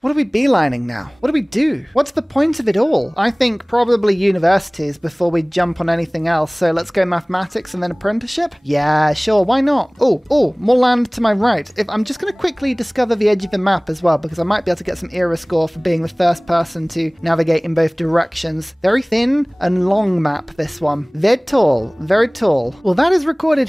What are we beelining now? What do we do? What's the point of it all? I think probably universities before we jump on anything else. So let's go mathematics and then apprenticeship? Yeah, sure, why not? Oh, oh, more land to my right. If I'm just going to quickly discover the edge of the map as well, because I might be able to get some era score for being the first person to navigate in both directions. Very thin and long map, this one. Very tall, very tall. Well, that is recorded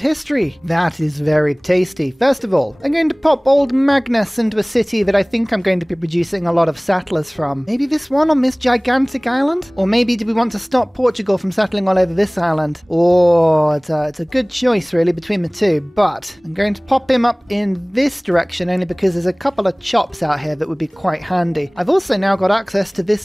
history. That is very tasty. First of all, I'm going to pop old Magnus into a city that I think I'm going to be producing producing a lot of settlers from. Maybe this one on this gigantic island? Or maybe do we want to stop Portugal from settling all over this island? Oh, it's a, it's a good choice really between the two, but I'm going to pop him up in this direction only because there's a couple of chops out here that would be quite handy. I've also now got access to this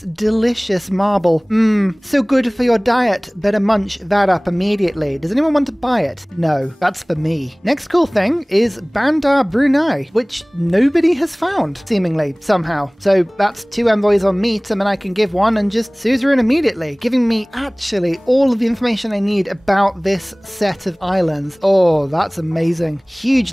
delicious marble. Mmm, so good for your diet. Better munch that up immediately. Does anyone want to buy it? No, that's for me. Next cool thing is Bandar Brunei, which nobody has found, seemingly, somehow. So that's two envoys on and then I can give one and just suzerain immediately, giving me actually all of the information I need about this set of islands. Oh, that's amazing. Huge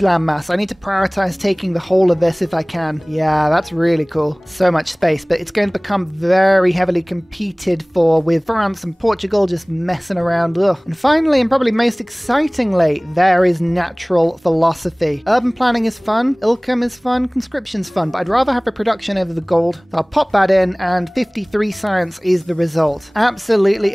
landmass. I need to prioritize taking the whole of this if I can. Yeah, that's really cool. So much space, but it's going to become very heavily competed for with France and Portugal just messing around. Ugh. And finally, and probably most excitingly, there is natural philosophy. Urban planning is fun, Ilkum is fun, conscription's fun, but I'd rather have a production the gold. I'll pop that in and 53 science is the result. Absolutely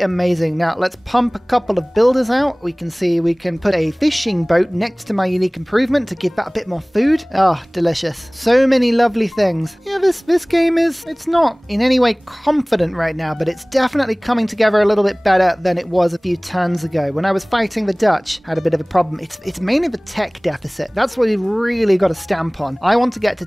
amazing. Now let's pump a couple of builders out. We can see we can put a fishing boat next to my unique improvement to give that a bit more food. Oh, delicious. So many lovely things. Yeah, this, this game is, it's not in any way confident right now, but it's definitely coming together a little bit better than it was a few turns ago. When I was fighting the Dutch, had a bit of a problem. It's, it's mainly the tech deficit. That's what we really got to stamp on. I want to get to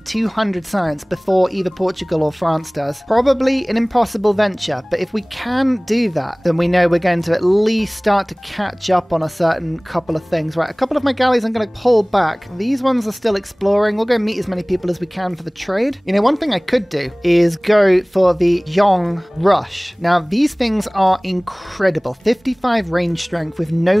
200 science before either Portugal or France does. Probably an impossible venture, but if we can do that, then we know we're going to at least start to catch up on a certain couple of things. Right, a couple of my galleys I'm going to pull back. These ones are still exploring. We'll go meet as many people as we can for the trade. You know, one thing I could do is go for the Yong Rush. Now, these things are incredible. 55 range strength with no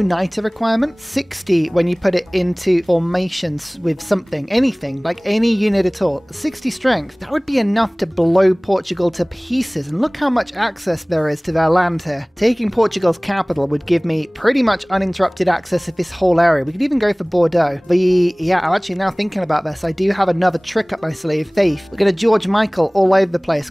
niter requirement, 60 when you put it into formations with something, anything, like any unit at all. 60 strength, that would be enough to blow Portugal to pieces, and look how much access there is to their land here. Taking Portugal's capital would give me pretty much uninterrupted access of this whole area. We could even go for Bordeaux. The, yeah, I'm actually now thinking about this. I do have another trick up my sleeve. Thief. We're going to George Michael all over the place.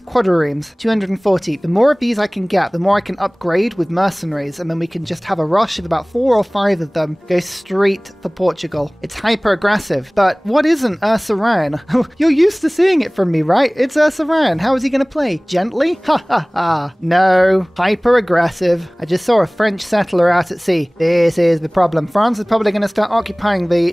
Quadriremes, 240. The more of these I can get, the more I can upgrade with mercenaries, and then we can just have a rush of about four or five of them go straight for Portugal. It's hyper aggressive, but what isn't Ursa Ryan? You're used to seeing it from me, right? It's Ursa Ryan. How is he going to play? Gently? Ha ha ha. No. Hyper aggressive. I just saw a French settler out at sea. This is the problem. France is probably going to start occupying the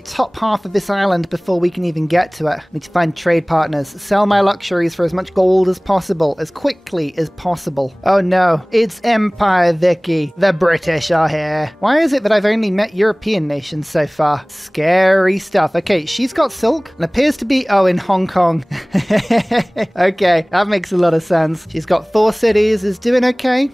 top half of this island before we can even get to it. I need to find trade partners. Sell my luxuries for as much gold as possible, as quickly as possible. Oh no. It's Empire Vicky. The British are here. Why is it that I've only met European nations so far? Scary stuff. Okay, she's got silk and appears to be, oh, in Hong Kong. okay, that makes a lot of sense. She's got four cities, is doing okay.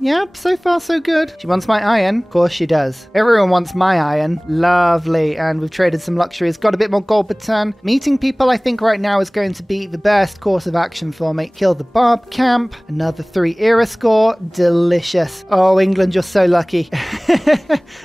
Yep, so far so good. She wants my iron. Of course she does. Everyone wants my iron. Lovely. And we've traded some luxuries. Got a bit more gold per turn. Meeting people, I think, right now is going to be the best course of action for me. Kill the Barb camp. Another three era score. Delicious. Oh, England, you're so lucky.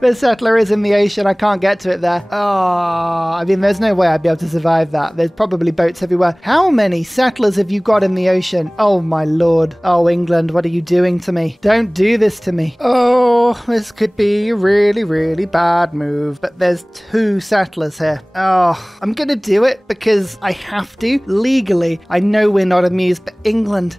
the settler is in the ocean. I can't get to it there. Oh, I mean, there's no way I'd be able to survive that. There's probably boats everywhere. How many settlers have you got in the ocean? Oh, my lord. Oh, England, what are you doing to me? Don't do this to me. Oh, this could be a really, really bad move. But there's two settlers here. Oh, I'm to do it because I have to. Legally, I know we're not amused, but England,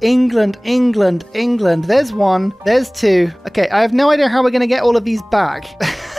England, England, England. There's one. There's two. Okay, I have no idea how we're to get all of these back.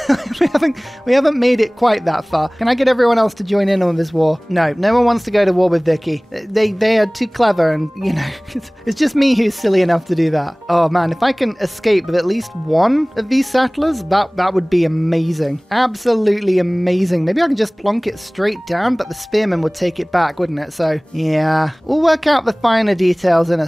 we haven't we haven't made it quite that far. Can I get everyone else to join in on this war? No, no one wants to go to war with Vicky. They they are too clever, and you know it's, just me who's silly enough to do that. Oh man, if I can escape with at least one of these settlers, that, that would be amazing. Absolutely amazing. Maybe I can just plonk it straight down, but the spearmen would take it back, wouldn't it? So, yeah. We'll work out the finer details in a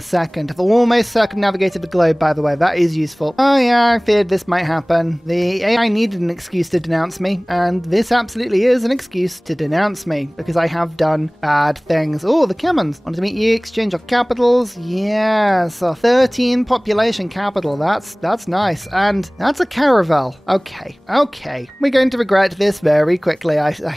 second. I've almost circumnavigated the globe, by the way. That is useful. Oh, yeah, I feared this might happen. The AI needed an excuse to denounce me, and this absolutely is an excuse to denounce me, because I have done bad things. Oh, the Khmers. wanted to meet you, exchange of capitals. Yeah, so 13 population capital. That's that's nice. And that's a caravel. Okay, okay. We're going to regret this very quickly, I, I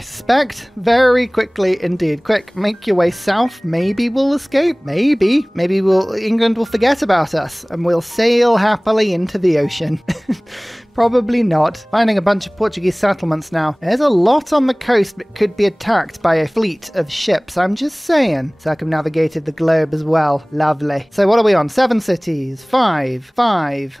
suspect. Very quickly indeed. Quick, make your way south. Maybe we'll escape. Maybe. Maybe we'll England will forget about us and we'll sail happily into the ocean. Probably not. Finding a bunch of Portuguese settlements now. There's a lot on the coast that could be attacked by a fleet of ships. I'm just saying. Circumnavigated the globe as well. Lovely. So what are we on? Seven cities. Five, five,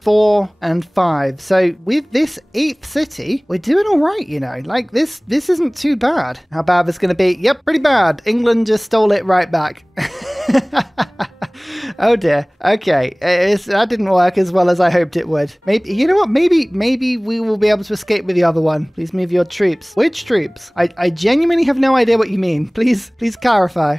four, and five. So with this eighth city, we're doing all right, you know. Like this, this isn't too bad. How bad this going to be? Yep, pretty bad. England just stole it right back. oh dear. Okay, it's, that didn't work as well as I hoped it would. Maybe you know what? Maybe maybe we will be able to escape with the other one. Please move your troops. Which troops? I, I genuinely have no idea what you mean. Please please clarify.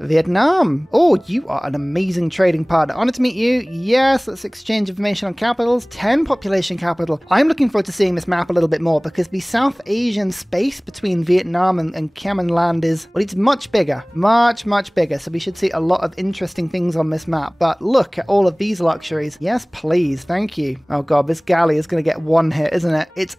Vietnam. Oh, you are an amazing trading partner. Honored to meet you. Yes, let's exchange information on capitals. Ten population capital. I'm looking forward to seeing this map a little bit more because the South Asian space between Vietnam and, and Khmer land is well, it's much bigger, much much bigger. So we should see a lot of interesting things on this map. But look at all of these luxuries. Yes, please. Thank you. Oh god, this galley is going to get one hit, isn't it? It's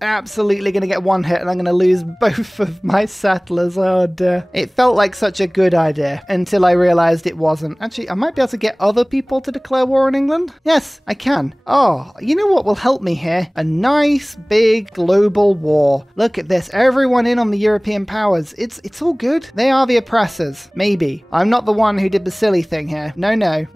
absolutely going to get one hit and I'm going to lose both of my settlers. Oh dear. It felt like such a good idea until I realized it wasn't. Actually, I might be able to get other people to declare war on England. Yes, I can. Oh, you know what will help me here? A nice big global war. Look at this. Everyone in on the European powers. It's it's all good. They are the oppressors. Maybe. I'm not the one who did the silly thing here. No, no.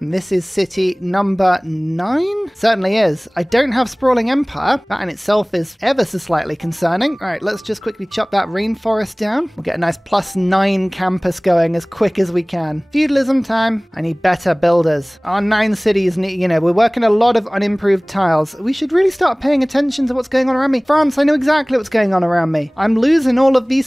This is city number nine? Certainly is. I don't have Sprawling Empire. That in itself is ever so slightly concerning. All right, let's just quickly chop that rainforest down. We'll get a nice plus nine campus going as quick as we can. Feudalism time. I need better builders. Our nine cities need, you know, we're working a lot of unimproved tiles. We should really start paying attention to what's going on around me. France, I know exactly what's going on around me. I'm losing all of these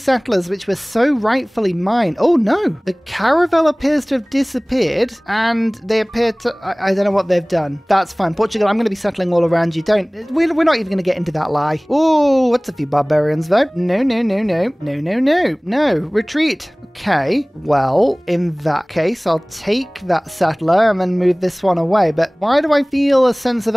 settlers, which were so rightfully mine. Oh no, the caravel appears to have disappeared and they appear I, I don't know what they've done. That's fine. Portugal, I'm going to be settling all around you. Don't, we're, we're not even going to get into that lie. Oh, what's a few barbarians though? No, no, no, no, no, no, no, no. Retreat. Okay, well, in that case, I'll take that settler and then move this one away. But why do I feel a sense of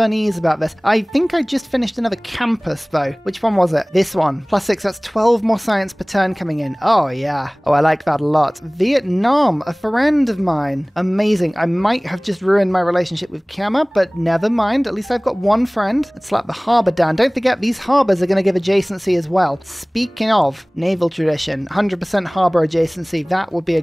unease about this? I think I just finished another campus though. Which one was it? This one. Plus six, that's 12 more science per turn coming in. Oh yeah. Oh, I like that a lot. Vietnam, a friend of mine. Amazing. I might have just ruined my relationship with Khmer, but never mind. At least I've got one friend. Let's slap the harbour down. Don't forget, these harbours are going to give adjacency as well. Speaking of naval tradition, 100% harbour adjacency, that would be a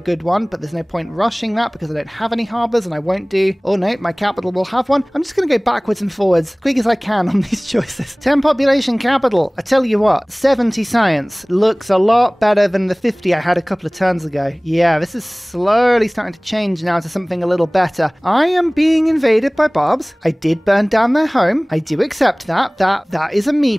good one, but there's no point rushing that because I don't have any harbours and I won't do. Oh no, my capital will have one. I'm just going to go backwards and forwards, quick as I can on these choices. 10 population capital. I tell you what, 70 science looks a lot better than the 50 I had a couple of turns ago. Yeah, this is slowly starting to change now to something a little better. I am being invaded by Bobs. I did burn down their home. I do accept that. That that is a me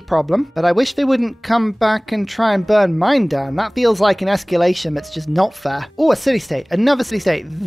problem. But I wish they wouldn't come back and try and burn mine down. That feels like an escalation that's just not fair. Oh, a city state. Another city state.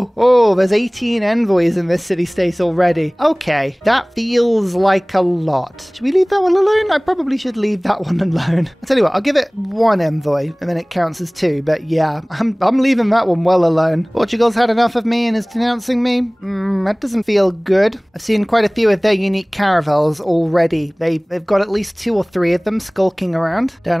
Oh, there's 18 envoys in this city state already. Okay, that feels like a lot. Should we leave that one alone? I probably should leave that one alone. I'll tell you what, I'll give it one envoy and then it counts as two. But yeah, I'm, I'm leaving that one well alone. Portugal's had enough of me and is denouncing me. Mm, that doesn't feel good. I've seen quite a few of their unique caravels already. They, they've got at least two or three of them skulking around. Don't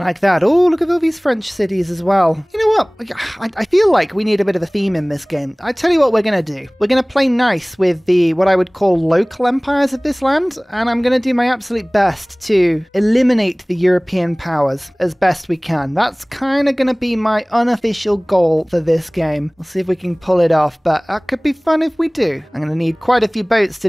like that. Oh, look at all these French cities as well. You know what? I, I feel like we need a bit of a theme in this game. I tell you what we're going to do. We're going to play nice with the what I would call local empires of this land, and I'm going to do my absolute best to eliminate the European powers as best we can. That's kind of going to be my unofficial goal for this game. We'll see if we can pull it off, but that could be fun if we do. I'm going to need quite a few boats to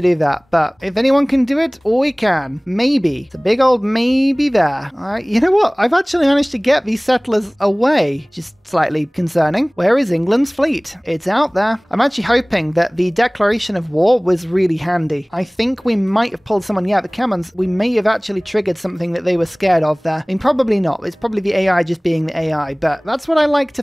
do that, but if anyone can do it, we can. Maybe. It's a big old maybe there. Alright, you know what? I've actually managed to get these settlers away. Just slightly concerning. Where is England's fleet? It's out there. I'm actually hoping that the declaration of war was really handy. I think we might have pulled someone, yeah, the Khmers, we may have actually triggered something that they were scared of there. I mean, probably not. It's probably the AI just being the AI, but that's what I like to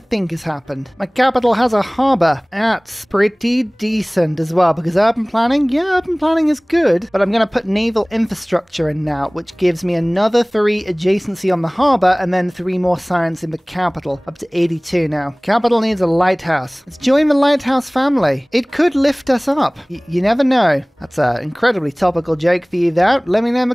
think has happened. My capital has a harbour. That's pretty decent as well, because urban planning, yeah, urban planning is good, but I'm going to put naval infrastructure in now, which gives me another three adjacency on the harbour and then three more science in the capital, up to 82 now. Capital needs a lighthouse. Let's join the lighthouse family. It could lift us up. Y- you never know. That's an incredibly topical joke for you there. Let me know in the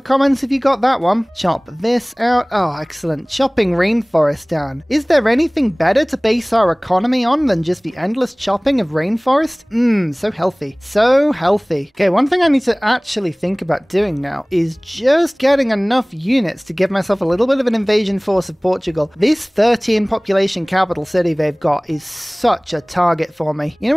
comments if you got that one. Chop this out. Oh, excellent. Chopping rainforest down. Is there anything better to base our economy on than just the endless chopping of rainforest? Mmm, so healthy. So healthy. Okay, one thing I need to actually think about doing now is just getting enough units to give myself a little bit of an invasion force of Portugal. This 13 population capital city they've got is such a target for me. You know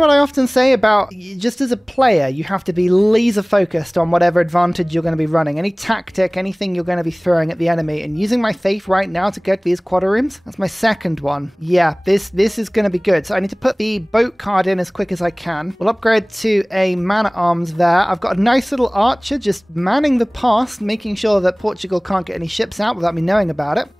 what I often say about just as a player, you have to be laser focused on whatever advantage you're going to be running, any tactic, anything you're going to be throwing at the enemy. And using my faith right now to get these quadriremes, that's my second one. Yeah, this this is going to be good. So I need to put the boat card in as quick as I can. We'll upgrade to a man at arms there. I've got a nice little archer just manning the pass, making sure that Portugal can't get any ships out without me knowing about it.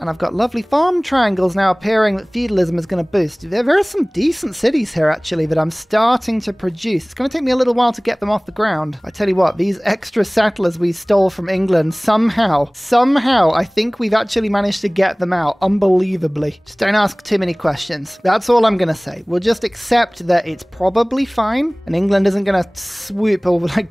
And I've got lovely farm triangles now appearing that feudalism is going to boost. There, there are some decent cities here actually that I'm starting to produce. It's going to take me a little while to get them off the ground. I tell you what, these extra settlers we stole from England somehow, somehow, I think we've actually managed to get them out unbelievably. Just don't ask too many questions. That's all I'm going to say. We'll just accept that it's probably fine and England isn't going to swoop or like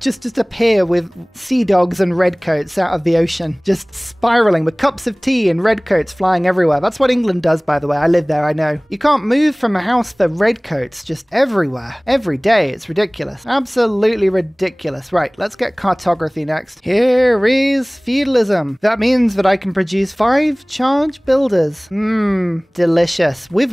just, just appear with sea dogs and redcoats out of the ocean, just spiraling with cups of tea and redcoats flying everywhere. That's what England does, by the way. I live there, I know. You can't move from a house for redcoats just everywhere, every day. It's ridiculous. Absolutely ridiculous. Right, let's get cartography next. Here is feudalism. That means that I can produce five charge builders. Mmm, delicious. With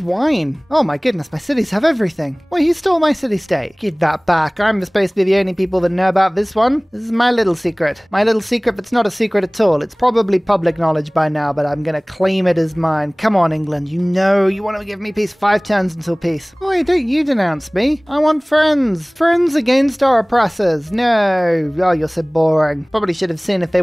wine. Oh my goodness, my cities have everything. Well, you stole my city state. Give that back. I'm supposed to be the only people that know about this one. This is my little secret. My little secret that's not a secret at all. It's probably public knowledge by now, but I'm gonna claim it as mine. Come on, England. You know you want to give me peace. Five turns until peace. Why don't you denounce me? I want friends. Friends against our oppressors. No. Oh, you're so boring. Probably should have seen if they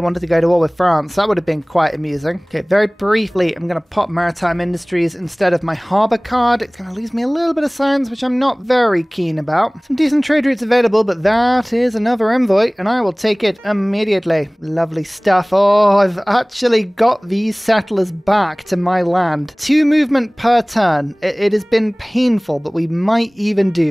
wanted to go to war with France. That would have been quite amusing. Okay, very briefly, I'm gonna pop maritime industries instead of my harbor card. It's gonna lose me a little bit of science, which I'm not very keen about. Some decent trade routes available, but that is another envoy, and I will take it immediately. Lovely stuff. Oh, I've actually got these settlers back to my land. Two movement per turn. It, it has been painful, but we might even do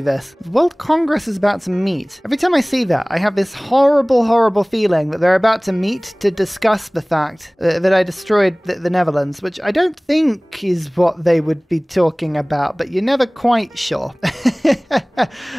this. The World Congress is about to meet. Every time I see that, I have this horrible, horrible feeling that they're about to meet to discuss the fact that, that I destroyed the, the Netherlands, which I don't think is what they would be talking about, but you're never quite sure.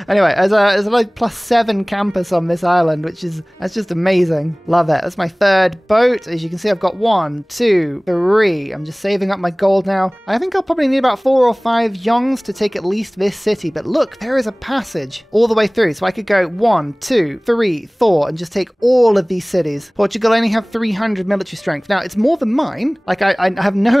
anyway, as a, as a like plus seven campus on this island, which is that's just amazing. Love it. That's my third boat. As you can see, I've got one, two, three. I'm just saving up my gold now. I think I'll probably need about four or five yongs to take at least this city. But look, there is a passage all the way through. So I could go one, two, three, four, and just take all of these cities. Portugal only have 300 military strength. Now, it's more than mine. Like, I, I have no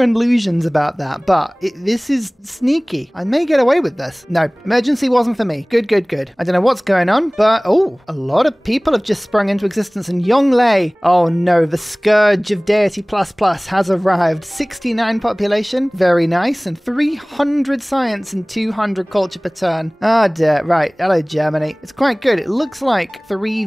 illusions about that, but it, this is sneaky. I may get away with this. No, emergency wasn't for me. Good, good, good. I don't know what's going on, but oh, a lot of people have just sprung into existence in Yongle. Oh no, the scourge of deity plus plus has arrived. 69 population, very nice, and 300 science and 200 culture per turn. Ah oh, dear, right. Hello, Germany. It's quite good. It looks like three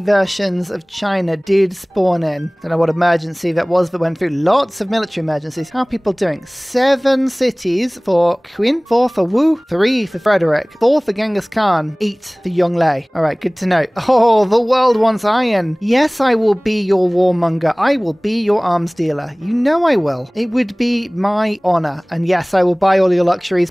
versions of China did spawn in. Don't know what emergency that was that went through. Lots of military emergencies. How are people doing? Seven cities for Qin, four for Wu, three for Frederick, four for Genghis Khan, eight for Yongle. All right, good to know. Oh, the world wants iron. Yes, I will be your warmonger. I will be your arms dealer. You know I will. It would be my honor. And yes, I will buy all your luxuries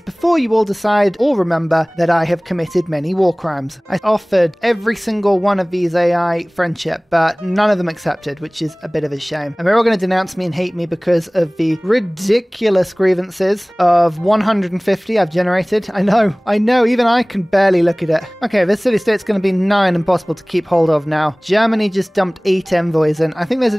before you all decide or remember that I have committed many war crimes. I offered every single one of these AI friendship, but none of them accepted, which is a bit of a shame. And they're all going to denounce me and hate me because of the ridiculous grievances of 150 I've generated. I know, I know, even I can barely look at it. Okay, this city state's going to be nine impossible to keep hold of now. Germany just dumped eight envoys in. I think there's a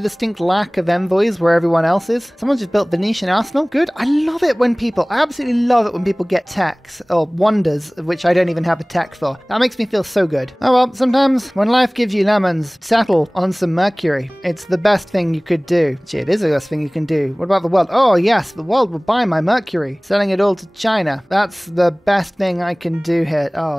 distinct lack of envoys where everyone else is. Someone just built Venetian arsenal. Good. I love it when people, I absolutely love it when people get techs or wonders, which I don't even have a tech for. That makes me feel so good. Oh well, sometimes when life gives you lemons, settle on some mercury. It's the best thing you could do. Gee, it is the best thing you can do. What about the world? Oh yes, the world will buy my mercury. Selling it all to China. That's the best thing I can do here. Oh,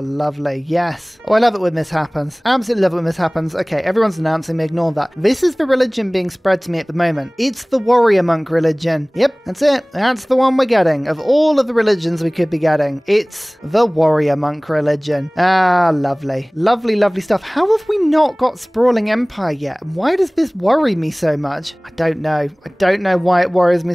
lovely. Yes. Oh, I love it when this happens. Absolutely love it when this happens. Okay, everyone's announcing me. Ignore that. This is the religion being spread to me at the moment. It's the warrior monk religion. Yep, that's it. That's the one we're getting. Of all of the religions we could be getting, it's the warrior monk religion. Ah, lovely. Lovely, lovely stuff. How have we not got Sprawling Empire yet? Why does this worry me so much? I don't know. I don't know why it worries me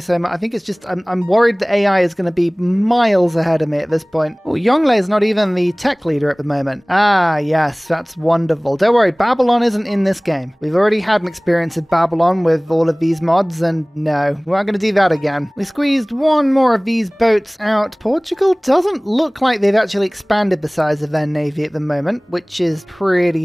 so much. I think it's just, I'm, I'm worried the AI is going to be miles ahead of me at this point. Oh, Yongle is not even the tech leader at the moment. Ah, yes, that's wonderful. Don't worry, Babylon isn't in this game. We've already had an experience of Babylon with all of these mods, and no, we're not going to do that again. We squeezed one more of these boats out. Portugal doesn't look like they've actually expanded the size of their navy at the moment, which is pretty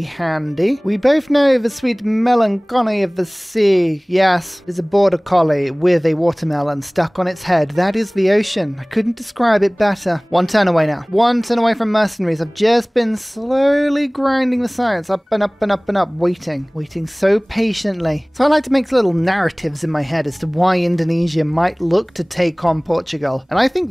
handy. We both know the sweet melancholy of the sea. Yes, there's a border collie with a watermelon stuck on its head. That is the ocean. I couldn't describe it better. One turn away now. One turn away from mercenaries. I've just been slowly grinding the science up and up and up and up, waiting, waiting so patiently. So I like to make little narratives in my head as to why Indonesia might look to take on Portugal. And I think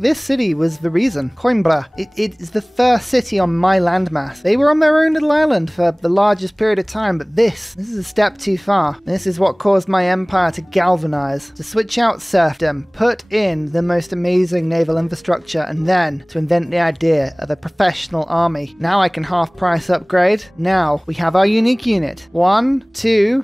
this city was the reason. Coimbra. It, it is the first city on my landmass. They were on their own little island for the largest period of time, but this, this is a step too far. This is what caused my empire to galvanize, to switch out serfdom, put in the most amazing naval infrastructure, and then to invent the idea of a professional army. Now I can half price upgrade. Now we have our unique unit. One, two,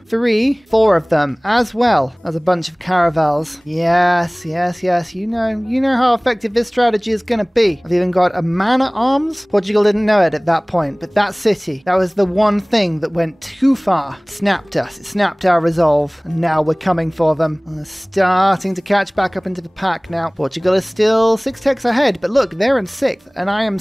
three, four of them, as well as a bunch of caravels. Yes, yes, yes, you know, you know how effective this strategy is going to be. I've even got a man at arms. Portugal didn't know it at that point, but that city, that was the one thing that went too far. It snapped us, it snapped our resolve, and now we're coming for them. And they're starting to catch back up into the pack now. Portugal is still six techs ahead, but look, they're in sixth, and I am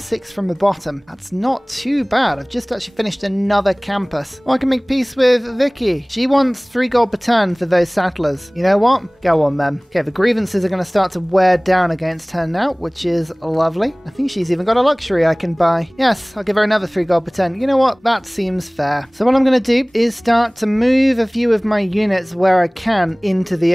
six from the bottom. That's not too bad. I've just actually finished another campus. Oh, I can make peace with Vicky. She wants three gold per turn for those settlers. You know what? Go on, then. Okay, the grievances are going to start to wear down against her now, which is lovely. I think she's even got a luxury I can buy. Yes, I'll give her another three gold per turn. You know what? That seems fair. So what I'm going to do is start to move a few of my units where I can into the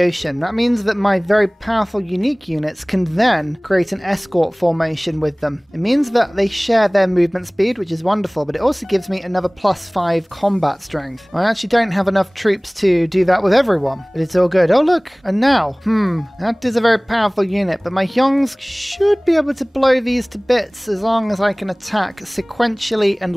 ocean. That means that my very powerful unique units can then create an escort formation with them. It means that they share their movement speed, which is wonderful, but it also gives me another plus five combat strength. I actually don't have enough troops to do that with everyone, but it's all good. Oh, look, and now, hmm, that is a very powerful unit, but my Hyongs should be able to blow these to bits as long as I can attack sequentially and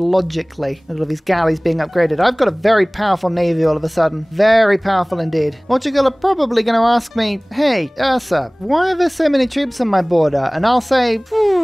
logically. All these galleys being upgraded. I've got a very powerful navy all of a sudden. Very powerful indeed. Portugal are probably going to ask me, hey, Ursa, why are there so many troops on my border? And I'll say,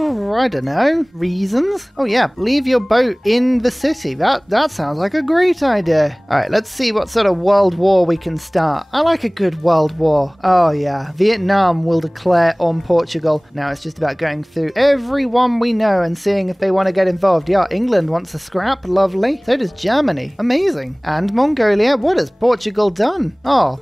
I don't know, reasons? Oh yeah, leave your boat in the city. That, that sounds like a great idea. All right, let's see what sort of world war we can start. I like a good world war. Oh yeah, Vietnam will declare on Portugal. Now it's just about going through everyone we know and seeing if they want to get involved. Yeah, England wants a scrap. Lovely. So does Germany. Amazing. And Mongolia. What has Portugal done? Oh,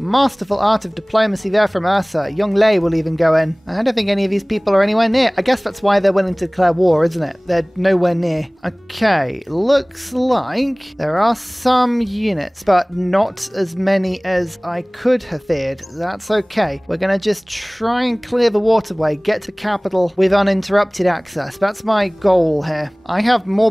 masterful art of diplomacy there from Ursa. Yongle will even go in. I don't think any of these people are anywhere near. I guess that's why they're willing into declare war, isn't it? They're nowhere near. Okay, looks like there are some units, but not as many as I could have feared. That's okay. We're going to just try and clear the waterway, get to capital with uninterrupted access. That's my goal here. I have more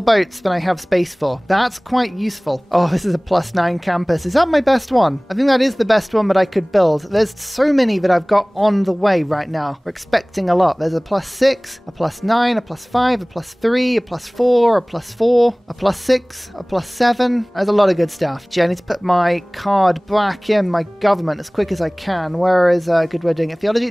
boats than I have space for. That's quite useful. Oh, this is a plus nine campus. Is that my best one? I think that is the best one that I could build. There's so many that I've got on the way right now. We're expecting a lot. There's a plus six, a plus nine, a plus five, a plus three, a plus four, a plus four, a plus six, a plus seven. There's a lot of good stuff. Gee, I need to put my card back in my government as quick as I can. Where is uh, a good way of doing it? Theology?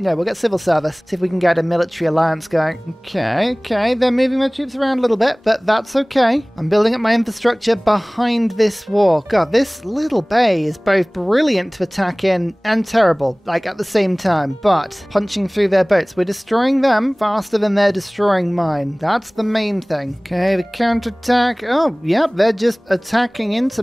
No, we'll get civil service. See if we can get a military alliance going. Okay, okay. They're moving their troops around a little bit, but that's okay. I'm building up my infrastructure behind this wall. God, this little bay is both brilliant to attack in and terrible, like at the same time. But punching through their boats, we're destroying them faster than they're destroying mine. That's the main thing. Okay, the counterattack. Oh, yep, they're just attacking into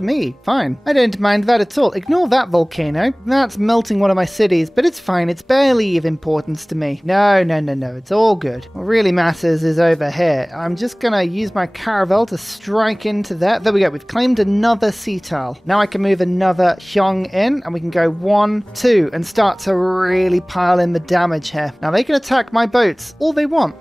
me. Fine. I don't mind that at all. Ignore that volcano. That's melting one of my cities, but it's fine. It's barely of importance to me. No, no, no, no. It's all good. What really matters is over here. I'm just gonna use my caravel to strike into that. There we go. We've claimed another tile. Now I can move another Hyong in, and we can go one, two, and start to really pile in the damage here. Now they can attack my boats all they want.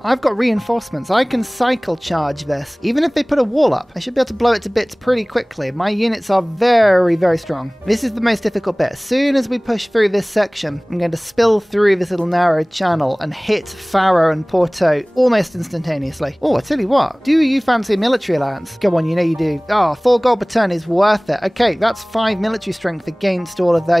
I've got reinforcements. I can cycle charge this. Even if they put a wall up, I should be able to blow it to bits pretty quickly. My units are very, very strong. This is the most difficult bit. As soon as we push through this section, I'm going to spill through this little narrow channel and hit Faro and Porto almost instantaneously. Oh, I tell you what, do you fancy a military alliance? Go on, you know you do. Ah, Oh, four gold per turn is worth it. Okay, that's five military strength against all of their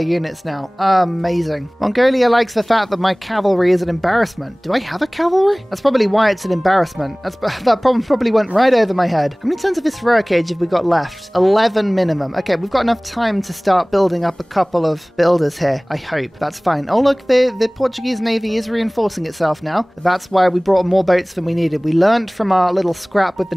units now. Amazing. Mongolia likes the fact that my cavalry is an embarrassment. Do I have a cavalry? That's probably why it's an embarrassment. That's that problem probably went right over my head. How many tons of this heroic age have we got left? 11 minimum. Okay, we've got enough time to start building up a couple of builders here. I hope. That's fine. Oh, look, the, the Portuguese Navy is reinforcing itself now. That's why we brought more boats than we needed. We learned from our little scrap with the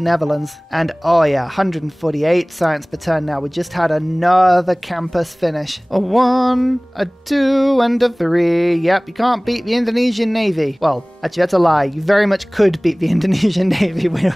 Netherlands. And oh yeah, 148 science per turn now. We just had another campus finish. A one, a two, and a three. Yep, you can't beat the Indonesian Navy. Well, actually, that's a lie. You very much could beat the Indonesian Navy. We're,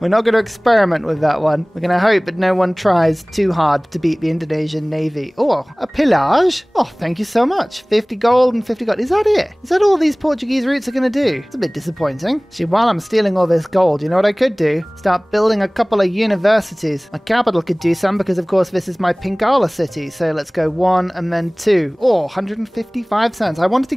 we're not going to experiment with that one. We're going to hope that no one tries too hard to beat the Indonesian Navy. Oh, a pillage? Oh, thank you so much. 50 gold and 50 gold. Is that it? Is that all these Portuguese routes are going to do? It's a bit disappointing. See, while I'm stealing all this gold, you know what I could do? Start building a couple of universities. My capital could do some because, of course, this is my Pingala city. So let's go one and then two. Oh, 155 cents. I wanted to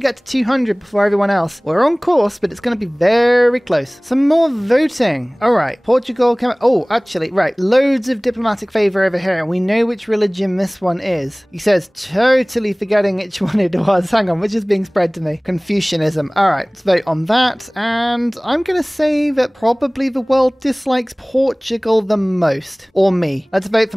get to 200 before everyone else. We're on course, but it's going to be very close. Some more voting. All right, Portugal. Oh, actually, right. Loads of diplomatic favor over here, and we know which religion this one is. He says, totally forgetting which one it was. Hang on, which is being spread to me? Confucianism. All right, let's vote on that. And I'm going to say that probably the world dislikes Portugal the most, or me. Let's vote for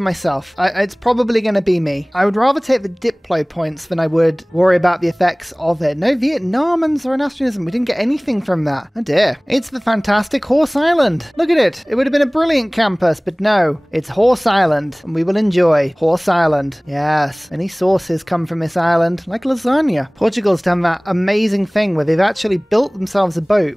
myself. I, it's probably going to be me. I would rather take the Diplo points than I would worry about the effects of it. No Vietnamans or Zoroastrianism. We didn't get anything from that. Oh dear. It's the fantastic Horse Island. Look at it. It would have been a brilliant campus, but no. It's Horse Island, and we will enjoy Horse Island. Yes. Any sources come from this island, like lasagna. Portugal's done that amazing thing where they've actually built themselves a boat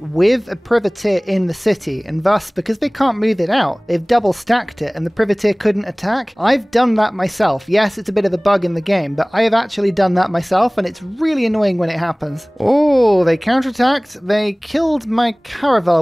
with a privateer in the city, and thus, because they can't move it out, they've double stacked it, and the privateer couldn't attack. I've done that myself. Yes, it's a bit of a bug in the game, but I have actually done that myself, and it's really annoying when it happens. Oh, they counterattacked. They killed my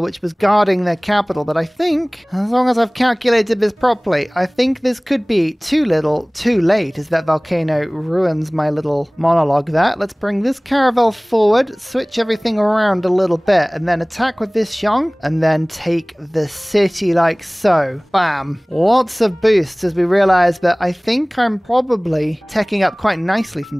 which was guarding their capital, but I think, as long as I've calculated this properly, I think this could be too little, too late, as that volcano ruins my little monologue there. Let's bring this caravel forward, switch everything around a little bit, and then attack with this Hyong, and then take the city like so. Bam. Lots of boosts as we realize that I think I'm probably teching up quite nicely from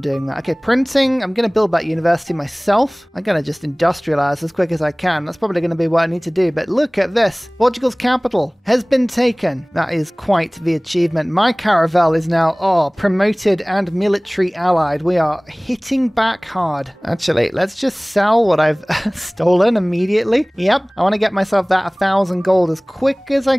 doing that. Okay, printing. I'm going to build that university myself. I'm going to just industrialize as quick as I can. That's probably going to be what I need to do. But look at this. Portugal's capital has been taken. That is quite the achievement. My caravel is now, oh, promoted and military allied. We are hitting back hard. Actually, let's just sell what I've stolen immediately. Yep, I want to get myself that a thousand gold as quick as I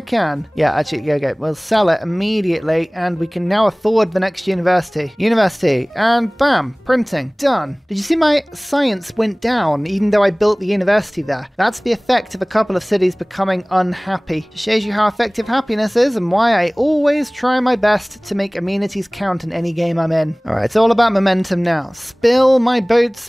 can. Yeah, actually, okay, we'll sell it immediately and we can now afford the next university. University, and bam, printing, done. Did you see my science went down even though I built the university there? That's the effect of a couple of cities becoming unhappy. Shows you how effective happiness is and why I always try my best to make amenities count in any game I'm in. Alright, it's all about momentum now. Spill my boats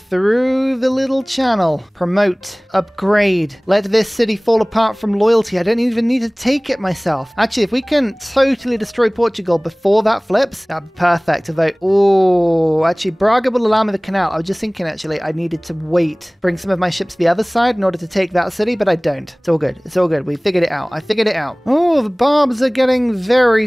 through the little channel. Promote. Upgrade. Let this city fall apart from loyalty. I don't even need to take it myself. Actually, if we can totally destroy Portugal before that flips, that'd be perfect. Oh, actually, Braga will allow me the canal. I was just thinking, actually, I needed to wait. Bring some of my ships to the other side in order to take that city, but I don't. It's all good. It's all good. We figured it out. I figured it out. Oh, the barbs are getting very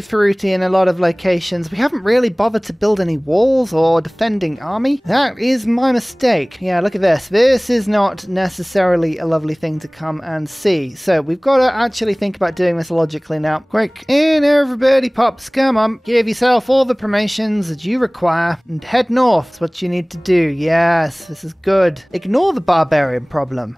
fruity in a lot of locations. We haven't really bothered to build any walls or defending army. That is my mistake. Yeah, look at this. This is not necessarily a lovely thing to come and see. So we've got to actually think about doing this logically now. Quick, in everybody pops, come um. on. Give yourself all the promotions that you require and head north. That's what you need to do. Yes, this is good. Ignore the barbarian problem.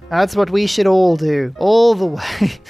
That's what we should all do. All the way.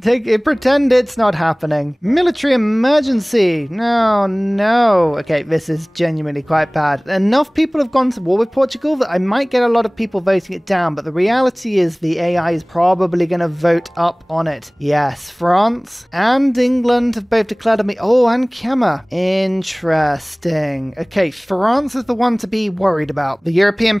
Take it, pretend it's not happening. Military emergency. No, no. Okay, this is genuinely quite bad. Enough people have gone to war with Portugal that I might get a lot of people voting it down, but the reality is the AI is probably going to vote up on it. Yes, France and England have both declared on me. Oh, and Khmer. Interesting. Okay, France is the one to be worried about. The European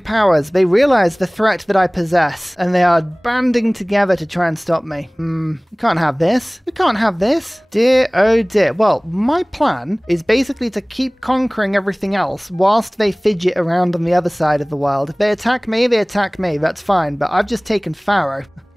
powers, they realize the threat that I possess, and they are banding together to try and stop me. Hmm, we can't have this. We can't have this. Dear, oh dear. Well, my plan is basically to keep conquering everything else whilst they fidget around on the other side of the world. If they attack me, they attack me. That's fine, but I've just taken Faro.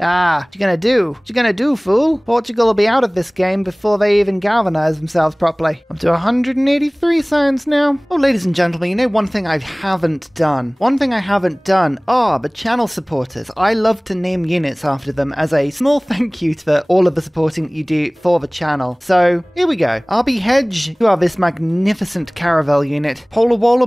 ah, what you gonna do? What you gonna do, fool? Portugal will be out of this game before they even galvanize themselves properly. Up to 183 science now. Oh, ladies and gentlemen, you know one thing I haven't done? One thing I haven't done are the channel supporters. I love to name units after them as a small thank you for all of the supporting you do for the channel. So, here we go. RB Hedge, you are this magnificent Caravel unit. Polar Waller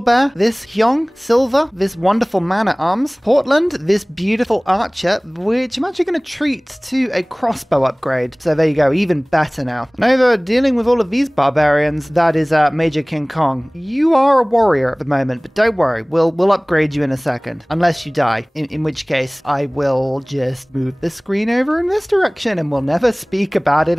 Bear, this Hyong, Silver, this wonderful man at arms. Portland, this beautiful archer, which I'm actually going to treat to a crossbow upgrade. So there you go, even better now. And over dealing with all of these barbarians, that is uh, Major King Kong. You are a warrior at the moment, but don't worry, we'll we'll upgrade you in a second, unless you die. In, in which case, I will just move the screen over in this direction, and we'll never speak about it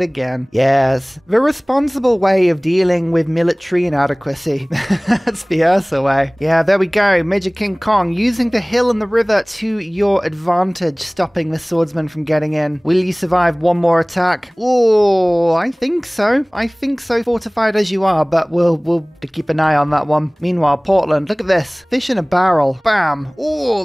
again. Yes, the responsible way of dealing with military inadequacy. That's the Ursa way. Yeah, there we go, Major King Kong using the hill and the river to your advantage, stopping the swordsman from getting in. Will you survive one more attack? Oh, I think so. I think so, fortified as you are, but we'll we'll keep an eye on that one. Meanwhile, Portland, look at this. Fish in a barrel. Bam. Oh,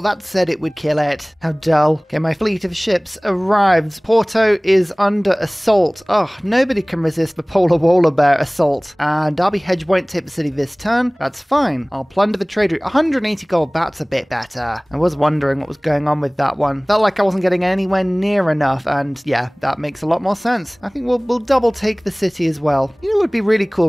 that said it would kill it. How dull. Okay, my fleet of ships arrives. Porto is under assault. Oh, nobody can resist the polar waller bear assault. And Derby Hedge won't take the city this turn. That's fine. I'll plunder the trade route. 180 gold, that's a bit better. I was wondering what was going on with that one. Felt like I wasn't getting anywhere near enough, and yeah, that makes a lot more sense. I think we'll, we'll double take the city as well. You know would be really cool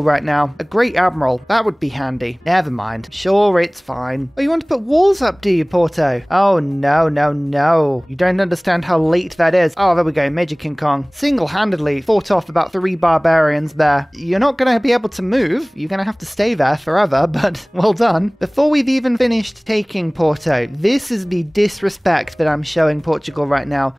right now? A great admiral. That would be handy. Never mind. Sure, it's fine. Oh, you want to put walls up, do you, Porto? Oh, no, no, no. You don't understand how late that is. Oh, there we go. Major King Kong. Single-handedly fought off about three barbarians there. You're not going to be able to move. You're going to have to stay there forever, but well done. Before we've even finished taking Porto, this is the disrespect that I'm showing Portugal right now.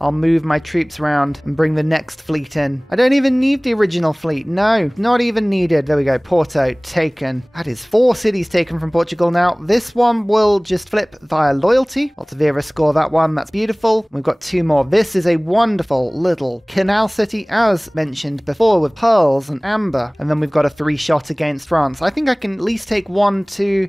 I'll move my troops around and bring the next fleet in. I don't even need the original fleet. No, not even needed. There we go. Porto taken. That is four cities taken from Portugal now. This one will just flip via loyalty. Altavira score that one. That's beautiful. We've got two more. This is a wonderful little canal city, as mentioned before, with pearls and amber. And then we've got a three shot against France. I think I can at least take one, two,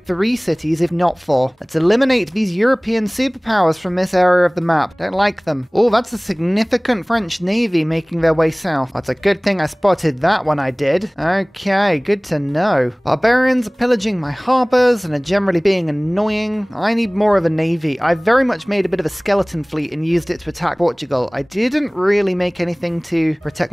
three cities, if not four. Let's eliminate these European superpowers from this area of the map. Don't like them. Oh, that's a significant French navy making their way south. That's a good thing I spotted that one I did. Okay, good to know. Barbarians are pillaging my harbors and are generally being annoying. I need more of a navy. I very much made a bit of a skeleton fleet and used it to attack Portugal. I didn't really make anything to protect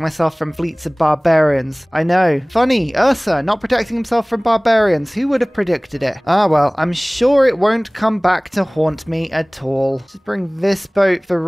myself from fleets of barbarians. I know. Funny, Ursa not protecting himself from barbarians. Who would have predicted it? Ah, well, I'm sure it won't come back to haunt me at all. Just bring this boat through,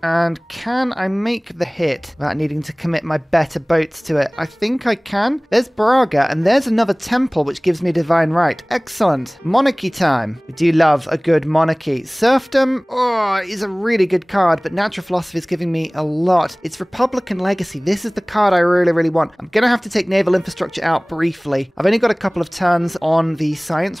and can I make the hit without needing to commit my better boats to it? I think I can. There's Braga, and there's another temple which gives me divine right. Excellent. Monarchy time. We do love a good monarchy. Serfdom, oh, is a really good card, but natural philosophy is giving me a lot. It's Republican legacy. This is the card I really, really want. I'm gonna have to take naval infrastructure out briefly. I've only got a couple of turns on the science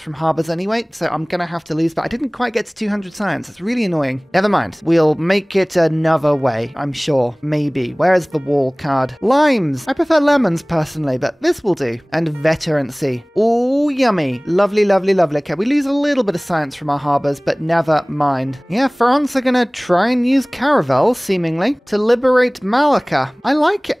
from harbors anyway, so I'm gonna have to lose, but I didn't quite get to 200 science. It's really annoying. Never mind. We'll make it another way, I'm sure. Maybe. Where's the wall card? Limes! I prefer lemons personally, but this will do. And veterancy. Oh, yummy. Lovely, lovely, lovely. Okay, we lose a little bit of science from our harbors, but never mind. Yeah, France are gonna try and use Caravel, seemingly, to liberate Malacca. I like it.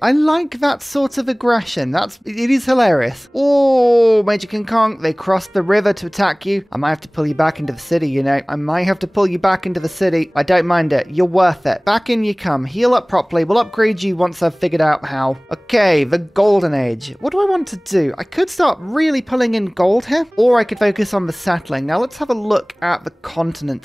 I like that sort of aggression. That's it is hilarious. Oh, Major King Kong, they crossed the river to attack you. I might have to pull you back into the city, you know. I might have to pull you back into the city. I don't mind it. You're worth worth it. Back in you come. Heal up properly. We'll upgrade you once I've figured out how. Okay, the Golden Age. What do I want to do? I could start really pulling in gold here, or I could focus on the settling. Now let's have a look at the continent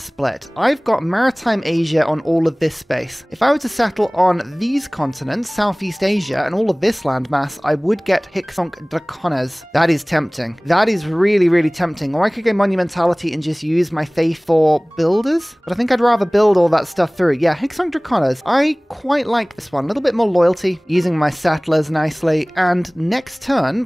split. I've got Maritime Asia on all of this space. If I were to settle on these continents, Southeast Asia, and all of this landmass, I would get Hic Sunt Dracones. That is tempting. That is really, really tempting. Or I could go Monumentality and just use my faith for builders, but I think I'd rather build all that stuff through. Yeah, Hic Sunt Dracones. I quite like this one. A little bit more loyalty, using my settlers nicely, and next turn,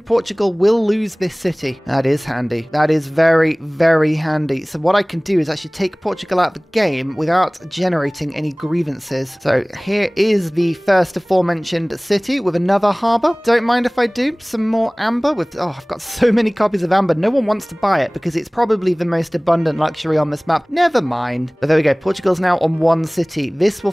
Portugal will lose this city. That is handy. That is very, very handy. So what I can do is actually take Portugal out of the game without generating any grievances. So here is the first aforementioned city with another harbour. Don't mind if I do some more amber with, oh, I've got so many copies of amber. No one wants to buy it because it's probably the most abundant luxury on this map. Never mind. But there we go. Portugal's now on one city. This will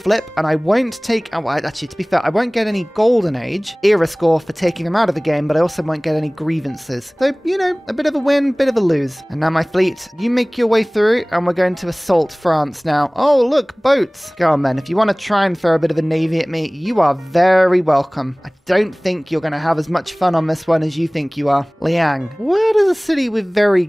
flip and I won't take, oh, actually, to be fair, I won't get any golden age era score for taking them out of the game, but I also won't get any grievances. So, you know, a bit of a win, bit of a lose. And now my fleet, you make your way through and we're going to assault France now. Oh, look, boats. Go on then. If you want to try and throw a bit of a navy at me, you are very welcome. I don't think you're going to have as much fun on this one as you think you are. Liang, where does a city with very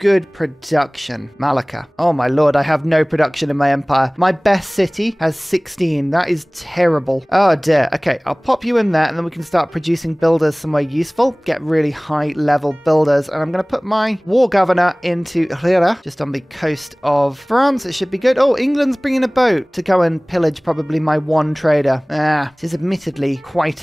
good production? Malacca. Oh my lord, I have no production in my empire. My best city has 16. That is terrible. Oh dear. Okay, I'll pop you in there and then we can start producing builders somewhere useful. Get really high level builders. And I'm going to put my war governor into Rira, just on the coast of France. It should be good. Oh, England's bringing a boat to go and pillage probably my one trader. Ah, it is admittedly quite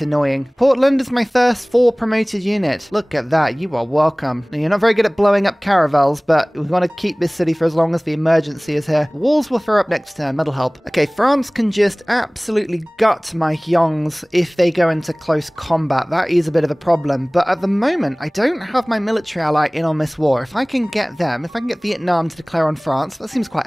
annoying. Portland is my first four promoted unit. Look at that. You are welcome. Now, you're not very good at blowing up caravels, but we want to keep this city for as long as the emergency is here. Walls will throw up next turn. That'll help. Okay, France can just absolutely gut my Jongs if they go into close combat. That is a bit of a problem. But at the moment, I don't have my military ally in on this war. If I can get them, if I can get Vietnam to declare on France, that seems quite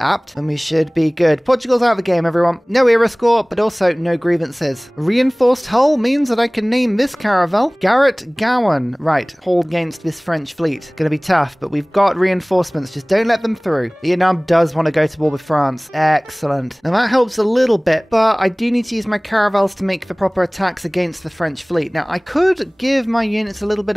apt, then we should be good. Portugal's out of the game, everyone. No era score, but also no grievances. Reinforced hull means that I can name this caravel Garrett Gowan. Right, hold against this French fleet. Gonna be tough, but we've got reinforcements. Just don't let them through. Vietnam does want to go to war with France. Excellent. Now that helps a little bit, but I do need to use my caravels to make the proper attacks against the French fleet. Now, I could give my units a little bit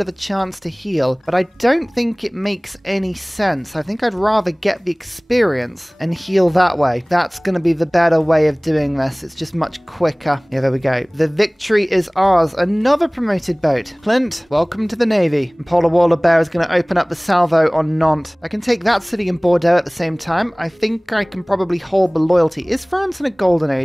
of a chance to heal, but I don't think it makes any sense. I think I'd rather get the experience and heal that way. That's going to be the better way of doing this. It's just much quicker. Yeah, there we go. The victory is ours. Another promoted boat. Clint, welcome to the Navy. And Polar Wallabear is going to open up the salvo on Nantes. I can take that city in Bordeaux at the same time. I think I can probably hold the loyalty. Is France in a golden age?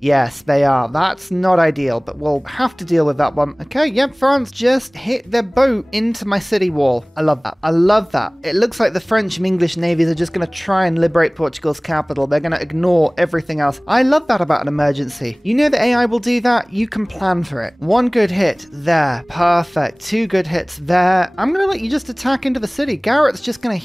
Yes, they are. That's not ideal, but we'll have to deal with that one. Okay, yep, France just hit their boat into my city wall. I love that. I love that. It looks like the French and English navies are just going to try and liberate Portugal's capital. They're going to ignore everything else. I love that about an emergency. You know the AI will do that. You can plan for it. One good hit there. Perfect. Two good hits there. I'm going to let you just attack into the city. Garrett's just going to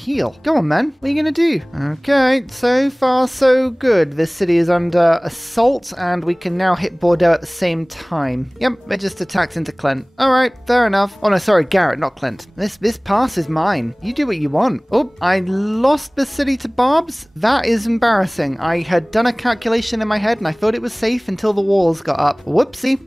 heal. Go on, man. What are you going to do? Okay, so far so good. This city is under assault and we can now hit Bordeaux at the same time. Yep, it just attacks into Clint. All right, fair enough. Oh no, sorry, Garrett, not Clint. This this pass is mine. You do what you want. Oh, I lost the city to Barb's. That is embarrassing. I had done a calculation in my head and I thought it was safe until the walls got up. Whoopsie.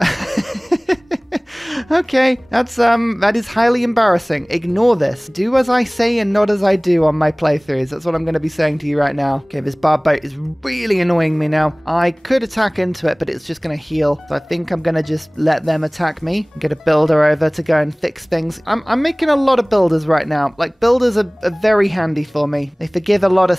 okay, that's um that is highly embarrassing. Ignore this. Do as I say and not as I do on my playthroughs. That's what I'm going to be saying to you right now. Okay, this bar boat is really annoying me now. I could into it, but it's just going to heal. So I think I'm going to just let them attack me. Get a builder over to go and fix things. I'm, I'm making a lot of builders right now. Like builders are, are very handy for me. They forgive a lot of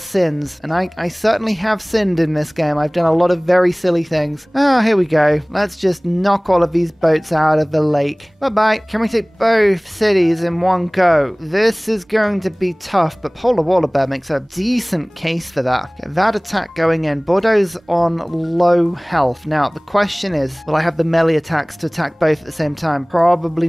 sins, and I, I certainly have sinned in this game. I've done a lot of very silly things. Ah, here we go. Let's just knock all of these boats out of the lake. Bye-bye. Can we take both cities in one go? This is going to be tough, but Polar Wallabear makes a decent case for that. Get that attack going in. Bordeaux's on low health. Now, the question is, will I have the melee attacks to attack both at the same time? Probably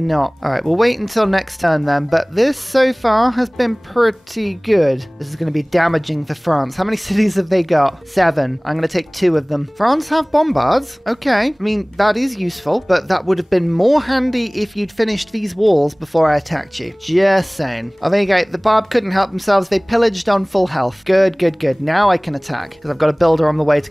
not. All right, we'll wait until next turn then, but this so far has been pretty good. This is going to be damaging for France. How many cities have they got? Seven. I'm going to take two of them. France have bombards? Okay. I mean, that is useful, but that would have been more handy if you'd finished these walls before I attacked you. Just saying. Oh, there you go. The Barb couldn't help themselves. They pillaged on full health. Good, good, good. Now I can attack because I've got a builder on the way to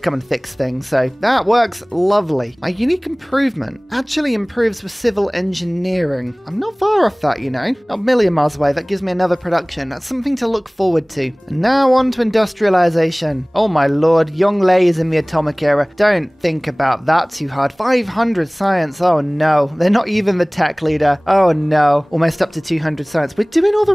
come and fix things. So that works lovely. My unique improvement actually improves with civil engineering. I'm not far off that, you know. Not a million miles away. That gives me another production. That's something to look forward to. And now on to industrialization. Oh my lord, Yongle is in the atomic era. Don't think about that too hard. 500 science. Oh no. They're not even the tech leader. Oh no. Almost up to 200 science. We're doing all the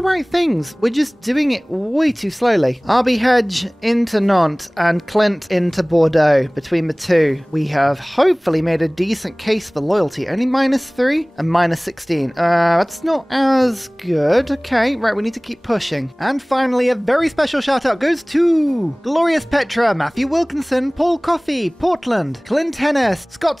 right things. We're just doing it way too slowly. RB Hedge into Nantes and Clint into Bordeaux. Between the two, we have hopefully made a decent case for loyalty. Only minus 3 and minus 16. Uh, that's not as good. Okay, right, we need to keep pushing. And finally, a very special shout out goes to Glorious Petra, Matthew Wilkinson, Paul Coffey, Portland, Clint Hennis, Scott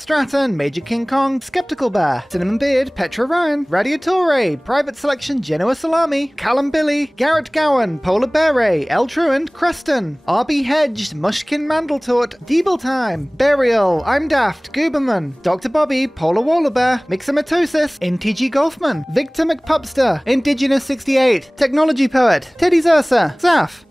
Stratton, Major King Kong, Skeptical Bear, Cinnamon Beard, Petra Ryan, Radiatore, Private Selection, Genoa Salami, Callum Billy, Garrett Gowan, Polar Beret, El Truant, Creston, RB Hedged, Mushkin Mandletort, Deeble Time, Burial, I'm Daft, Gooberman, Dr. Bobby, Polar Wallabear, Mixomatosis, NTG Golfman, Victor McPupster, Indigenous 68, Technology Poet, Teddy Zersa, Zaf,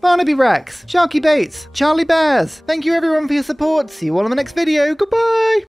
Barnaby Rex, Sharky Bates, Charlie Bears. Thank you everyone for your support. See you all in the next video. Goodbye!